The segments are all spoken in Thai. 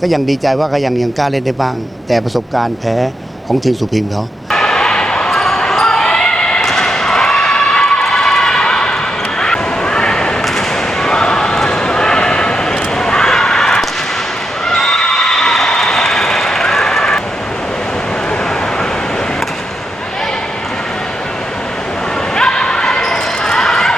ก็ยังดีใจว่าก็ยังยังกล้าเล่นได้บ้าง แต่ประสบการณ์แพ้ของทีมสุพิมเขา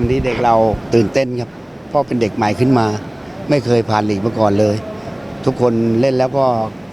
มนี้เด็กเราตื่นเต้นครับเพราะเป็นเด็กใหม่ขึ้นมา ไม่เคยผ่านลีกมาก่อนเลย ทุกคนเล่นแล้วก็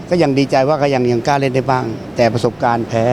ก็ยังดีใจว่าก็ยังยังกล้าเล่นได้บ้าง แต่ประสบการณ์แพ้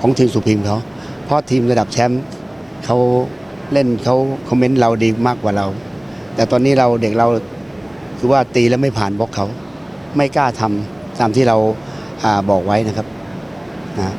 ของทีมสุพรรณเขาเพราะทีมระดับแชมป์เขาเล่นเขาคอมเมนต์เราดีมากกว่าเรา แต่ตอนนี้เราเด็กเราคือว่าตีแล้วไม่ผ่านบล็อกเขา ไม่กล้าทำตามที่เราอาบอกไว้นะครับนะ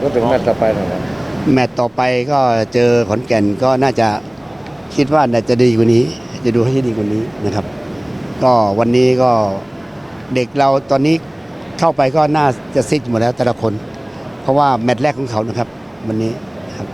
ก็ถึงแมตช์ต่อไปนะครับ แมตต์ต่อไปก็เจอขอนแก่นก็น่าจะคิดว่าน่าจะดีกว่านี้ จะดูให้ดีกว่านี้นะครับ ก็วันนี้ก็เด็กเราตอนนี้เข้าไปก็น่าจะซิดหมดแล้วแต่ละคน เพราะว่าแมตช์แรกของเขานะครับ วันนี้ครับ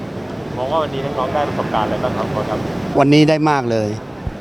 มองว่าวันนี้น้องๆได้ประสบการณ์อะไรบ้างครับโค้ชครับวันนี้ได้มากเลย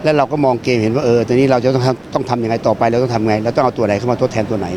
และเราก็มองเกมเห็นว่าเออตอนนี้เราจะต้องทำต้องทำยังไงต่อไปเราต้องทำไงเราต้องเอาตัวไหนเข้ามาทดแทนตัวไหน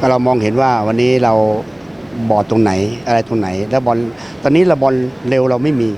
ก็เรามองเห็นว่าวันนี้เรา บอดตรงไหนอะไรตรงไหน แล้วบอลตอนนี้เราบอลเร็วเราไม่มี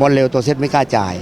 บอลเร็วตัวเซตไม่กล้าจ่าย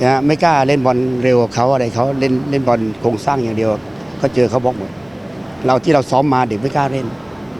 นะฮะไม่กล้าเล่นบอลเร็วกับเขาอะไรเขาเล่นเล่นบอลโครงสร้างอย่างเดียวก็เจอเขาบล็อกหมดเราที่เราซ้อมมาเด็กไม่กล้าเล่น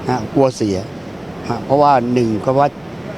นะฮะกลัวเสียฮะเพราะว่าหนึ่งก็ว่า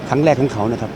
ครั้งแรกของเขานะครับ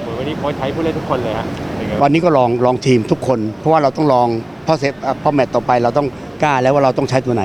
เหมือนวันนี้โค้ชใช้ผู้เล่นทุกคนเลยฮะเป็นไงบ้างวันนี้ก็ลองลองทีมทุกคน เพราะว่าเราต้องลองเพราะเซฟอะเพราะแมตต์ต่อไปเราต้องกล้าแล้วว่าเราต้องใช้ตัวไหน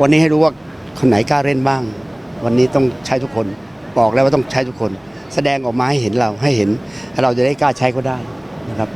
วันนี้ให้รู้ว่าคนไหนกล้าเล่นบ้าง วันนี้ต้องใช้ทุกคนบอกแล้วว่าต้องใช้ทุกคน แสดงออกมาให้เห็นเราให้เห็นแล้เราจะได้กล้าใช้ก็ได้นะครับ